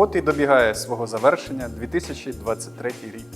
От і добігає свого завершення 2023 рік.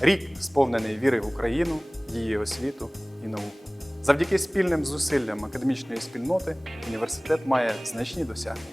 Рік, сповнений віри в Україну, її освіту і науку. Завдяки спільним зусиллям академічної спільноти університет має значні досягнення.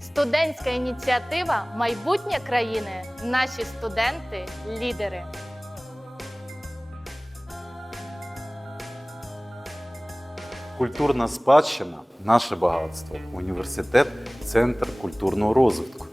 Студентська ініціатива Майбутнє країни. Наші студенти лідери. Культурна спадщина наше багатство. Університет центр культурного розвитку.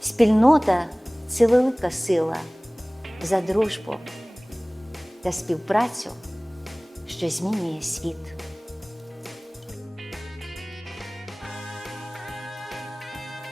Спільнота це велика сила за дружбу та співпрацю, що змінює світ.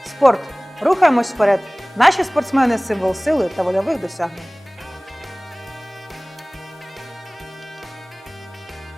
Спорт. Рухаємось вперед. Наші спортсмени символ сили та вольових досягнень.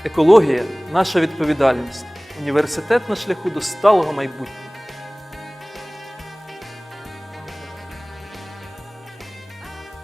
Екологія наша відповідальність. Університет на шляху до сталого майбутнього.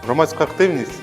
Громадська активність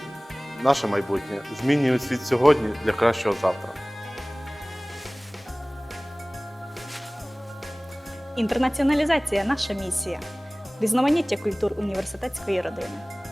наше майбутнє змінює світ сьогодні для кращого завтра. Інтернаціоналізація наша місія. Різноманіття культур університетської родини.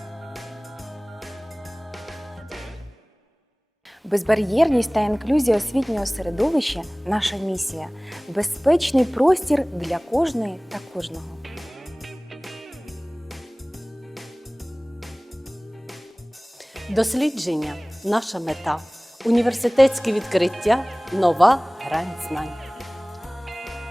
Безбар'єрність та інклюзія освітнього середовища наша місія. Безпечний простір для кожної та кожного. Дослідження наша мета. Університетське відкриття нова грань знань.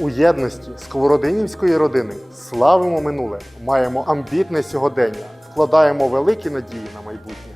У єдності Сковородинівської родини славимо минуле, маємо амбітне сьогодення, вкладаємо великі надії на майбутнє.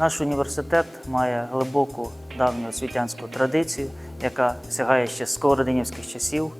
Наш університет має глибоку давню освітянську традицію, яка сягає ще з сковородинівських часів.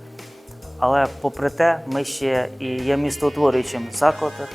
Але попри те, ми ще і є містоутворюючим закладом,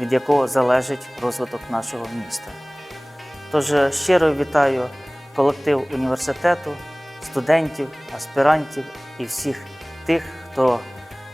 від якого залежить розвиток нашого міста. Тож щиро вітаю колектив університету, студентів, аспірантів і всіх тих, хто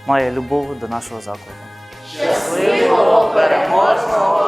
має любов до нашого закладу. Щасливого переможного!